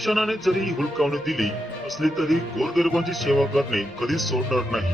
शिक्षणाने जरी हुलकावणी दिली असली तरी गोरगरिबांची सेवा करणे कधीच सोडणार नाही.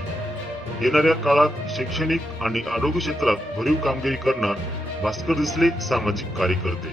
येणाऱ्या काळात शैक्षणिक आणि आरोग्य क्षेत्रात भरीव कामगिरी करणार भास्कर दिसले सामाजिक कार्यकर्ते.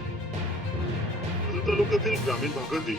तालुक्यातील ग्रामीण भागातील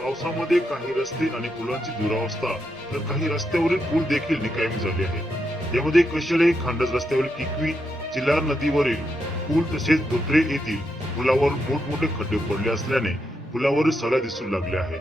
पावसामध्ये काही रस्ते आणि पुलांची दुरावस्था तर काही रस्त्यावरील पूल देखील निकामी झाले आहेत. यामध्ये कशेळे खांडस रस्त्यावरील किकवी चिलार नदीवरील पूल तसेच धोत्रे येथील पुलावर मोठमोठे खड्डे पडले असल्याने पुलावर सळ्या दिसू लागल्या आहेत.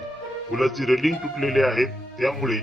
पुलाची रेलिंग तुटलेली आहेत त्यामुळे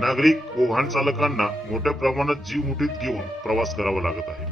नागरिक व वाहन चालकांना मोठ्या प्रमाणात जीव मुठीत घेऊन प्रवास करावा लागत आहे.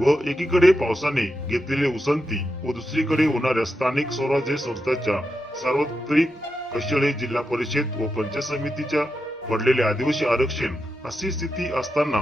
व एकीकडे पावसाने घेतलेले उसंती व दुसरीकडे होणाऱ्या स्थानिक स्वराज्य संस्थांच्या सार्वत्रिक कशळे जिल्हा परिषद व पंचायत समितीच्या पडलेले आदिवासी आरक्षण अशी स्थिती असताना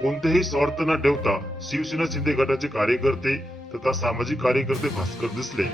कोणतेही स्वार्थ न ठेवता शिवसेना शिंदे गटाचे कार्यकर्ते तथा सामाजिक कार्यकर्ते भास्कर दिसले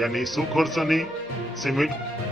यांनी सुखर्चाने सिमेंट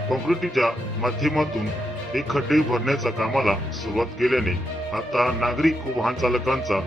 कॉन्क्रिटीच्या माध्यमातून हे खड्डे भरण्याच्या कामाला सुरुवात केल्याने आता नागरिक व वाहन चालकांचा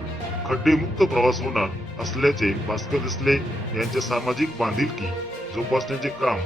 खड्डे मुक्त प्रवास होणार असल्याचे भास्कर दिसले यांच्या सामाजिक बांधिलकी जोपासण्याचे काम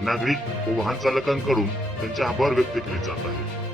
नागरिक व वाहन चालकांकडून त्यांचे आभार व्यक्त केले जात आहे